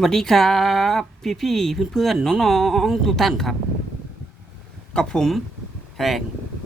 สวัสดีครับพี่พี่ๆเพื่อนๆ น้องๆ ทุกท่านครับ กับผมแหง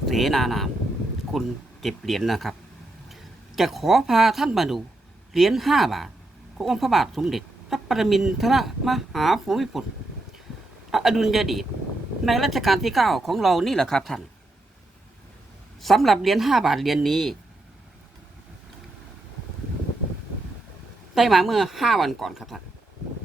เสนานามคุณเก็บเหรียญนะครับ จะขอพาท่านมาดูเหรียญห้าบาทขององค์พระบาทสมเด็จ พระปรมินทรมหาภูมิพลอดุลยเดชในรัชกาลที่เก้าของเรานี่แหละครับท่านสำหรับเหรียญห้าบาทเหรียญนี้ ได้มาเมื่อห้าวันก่อนครับท่าน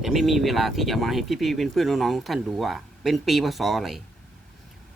แต่ไม่มีเวลาที่จะมาให้พี่ๆเป็นเพื่อนน้องๆท่านดูว่า เป็นปีพศอะไร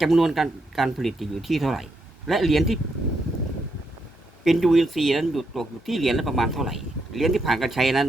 จำนวนการการผลิตจะอยู่ที่เท่าไหร่ และเหรียญที่ เป็นยูเอ็นซีนั้นอยู่ตกอยู่ที่เหรียญละประมาณเท่าไหร่เหรียญที่ผ่านการใช้นั้น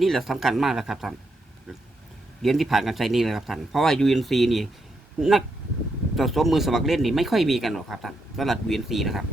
นี่แหละสำคัญมากนะครับท่านเหรียญที่ผ่านการใช้นี่แหละครับท่านเพราะว่ายูเอ็นซีนี่นักสะสมมือสมัครเล่นนี่ไม่ค่อยมีกันหรอกครับท่านสำหรับยูเอ็นซีนะครับ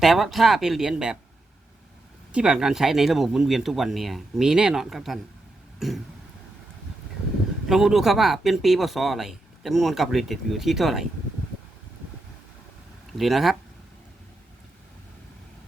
แต่ว่าถ้าเป็นเหรียญแบบที่ผ่านการใช้ในระบบหมุนเวียนทุกวันเนี่ย มีแน่นอนครับท่าน เรามาดูครับว่าเป็นปีพศอะไรจำนวนกับผลิตอยู่ที่เท่าไหร่ดีนะครับ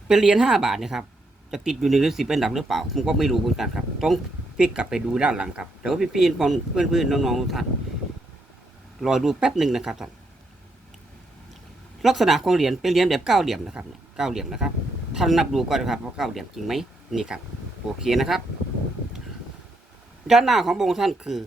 เป็นเหรียญห้าบาทนะครับ จะติดอยู่ในหรือสิบเป็นดับหรือเปล่าผมก็ไม่รู้เหมือนกันครับ ต้องพลิกกลับไปดูด้านหลังครับแต่ว่าพี่ๆเพื่อนเพื่อนๆน้องๆทุกท่านรอดูแป๊บหนึ่งนะครับท่านลักษณะของเหรียญเป็นเหรียญแบบเก้าเหลี่ยมนะครับเก้าเหลี่ยมนะครับท่านนับดูก่อนนะครับว่าเก้าเหลี่ยมจริงไหมนี่ครับโอเคนะครับ ด้านหน้าของพระองค์ท่านคือ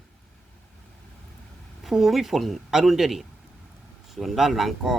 ภูมิพลอรุณเดชส่วนด้านหลังก็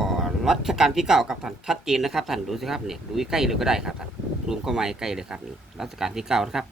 รัชกาลที่เก้าครับท่านชัดเจนนะครับท่านดูสิครับเนี่ยดูใกล้เลยก็ได้ครับท่านซูมเข้ามาใกล้เลยครับนี่รัชกาลที่เก้านะครับ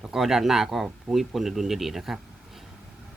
แล้วก็ด้านหน้าก็ภูมิพลอดุลยเดชนะครับ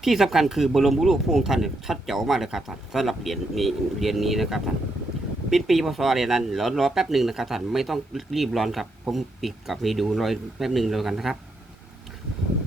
ที่สำคัญคือบรมบุรูปพระองค์ท่านเนี่ยชัดเจ๋วมากเลยครับท่านสำหรับเหรียญนี้เหรียญนี้นะครับท่านเป็นปีพศอะไรนั้นรอรอแป๊บหนึ่งนะครับท่านไม่ต้องรีบร้อนครับ ผมปิดกลับไปดูรอยแป๊บหนึ่งแล้วกันนะครับ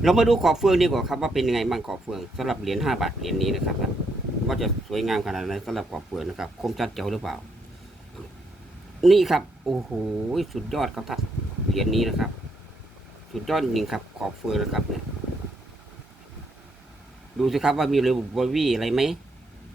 เรามาดูขอบเฟืองดีกว่าครับว่าเป็นยังไงบ้างขอบเฟืองสำหรับเหรียญห้าบาทเหรียญนี้นะครับท่านว่าจะสวยงามขนาดไหนสำหรับขอบเฟืองนะครับ คมชัดเจ๋วหรือเปล่า นี่ครับ โอ้โหสุดยอดครับท่านเหรียญนี้นะครับ สุดยอดจริงครับ ขอบเฟืองนะครับเนี่ยดูสิครับว่ามีระบบบอวี่อะไรไหม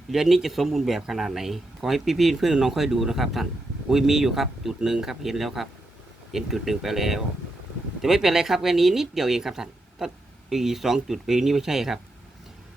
เหรียญนี้จะสมบูรณ์แบบขนาดไหน ขอให้พี่ๆเพื่อนน้องค่อยดูนะครับ ท่าน อุ้ยมีอยู่ครับ จุดหนึ่งครับ เห็นแล้วครับ เห็นจุดหนึ่งไปแล้ว จะไม่เป็นไรครับแค่นี้นิดเดียวเองครับท่าน อีสองจุดไปนี่ไม่ใช่ครับ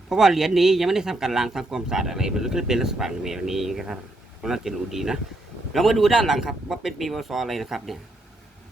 เพราะว่าเหรียญนี้ยังไม่ได้ทำการล้างทำความสะอาดอะไรมันก็เป็นลักษณะแบบนี้ครับก็น่าจะรู้ดีนะเรามาดูด้านหลังครับ ว่าเป็นปีพศอะไรนะครับ เนี่ย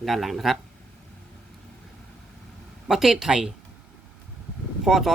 ด้านหลังนะครับ ประเทศไทยพศ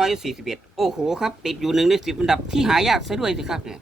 2541 โอ้โหครับ ติดอยู่หนึ่งในสิบอันดับที่หายากซะด้วยสิครับ เนี่ย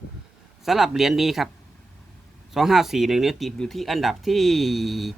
สำหรับเหรียญนี้ครับ 2541เนี่ยติดอยู่ที่อันดับที่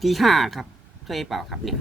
ที่ห้าครับ ใช่เปล่าครับเนี่ย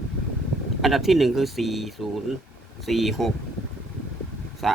อันดับที่หนึ่งคือสี่ศูนย์สี่หกสะ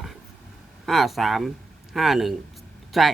ห้าสามห้าหนึ่งใช่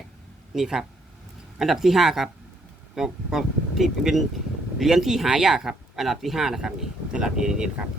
นี่ครับ อันดับที่ห้าครับก็ที่เป็นเหรียญที่หายากครับ อันดับที่ห้านะครับนี่สำหรับเหรียญนี้ครับ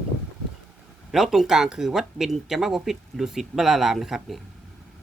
แล้วตรงกลางคือวัดเบญจมาบพิตรดุสิตบรารามนะครับเนี่ย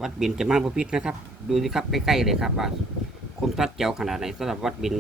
วัดเบญจมาบพิตรนะครับ ดูสิครับใกล้ๆเลยครับว่าคมชัดเจ๋วขนาดไหนสำหรับวัดเบญ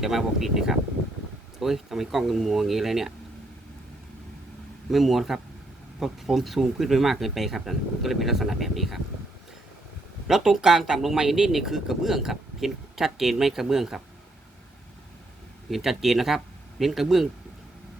จมาบพิตรนะครับโอ้ยทำไมกล้องมันมัวอย่างนี้เลยเนี่ย ไม่ม้วนครับเพราะผมซูมขึ้นไปมากเกินไปครับนั่นมันก็เลยเป็นลักษณะแบบนี้ครับ แล้วตรงกลางต่ำลงมาอีกนิดนี่คือกระเบื้องครับเห็นชัดเจนไหมกระเบื้องครับ เห็นชัดเจนนะครับเห็นกระเบื้อง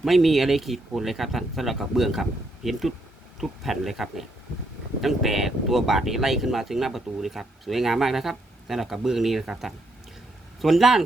ไม่มีอะไรขีดข่วนเลยครับท่านสำหรับกระเบื้องครับ เห็นทุกทุกแผ่นเลยครับเนี่ย ตั้งแต่ตัวบาทนี้ไล่ขึ้นมาถึงหน้าประตูเลยครับสวยงามมากนะครับสำหรับกระเบื้องนี้นะครับท่านส่วนด้าน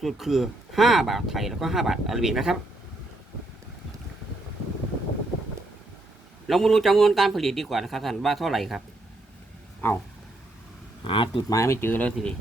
สุดคือห้าบาทไทยแล้วก็ห้าบาทอาราบิกนะครับ เรามาดูจำนวนการผลิตดีกว่านะครับท่านว่าเท่าไหร่ครับ เอาหาจุดหมายไม่เจอแล้วทีนี้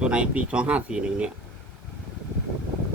ตัวไหนปีสองห้าสี่หนึ่งเนี่ย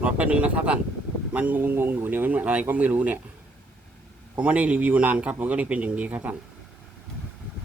รอแป๊บนึงนะครับท่านมันงงๆอยู่เนี่ยมันอะไรก็ไม่รู้เนี่ย ผมไม่ได้รีวิวนานครับ มันก็เลยเป็นอย่างนี้ครับท่าน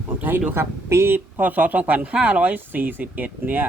ผมจะให้ดูครับ ปีพศ2541เอ็ดเนี่ย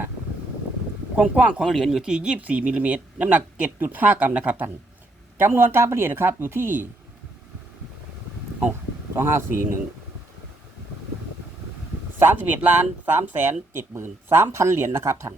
ความกว้างของเหรียญอยู่ที่24มิลลิเมตรน้ำหนัก7.5กรัมนะครับท่านจำนวนการผลิตนะครับ อยู่ที่ เอา2541 31ล้าน3แสน7หมื่น3,000เหรียญนะครับท่าน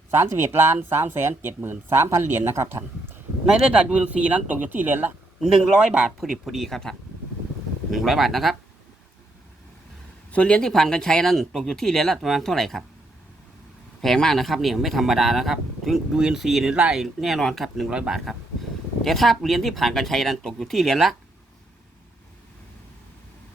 31ล้าน3แสน7หมื่น3,000เหรียญนะครับท่านในระดับยูนซีนั้นตกอยู่ที่เหรียญละ100บาทพอดีพอดีครับท่าน100บาทนะครับ ส่วนเหรียญที่ผ่านการใช้นั้น ตกอยู่ที่เหรียญละประมาณเท่าไหร่ครับแพงมากนะครับเนี่ยไม่ธรรมดานะครับถึงยูนซีนี่ได้แน่นอนครับ100บาทครับแต่ถ้าเหรียญที่ผ่านการใช้นั้นตกอยู่ที่เหรียญละ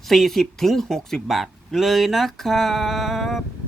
40ถึง60 บาทเลยนะครับ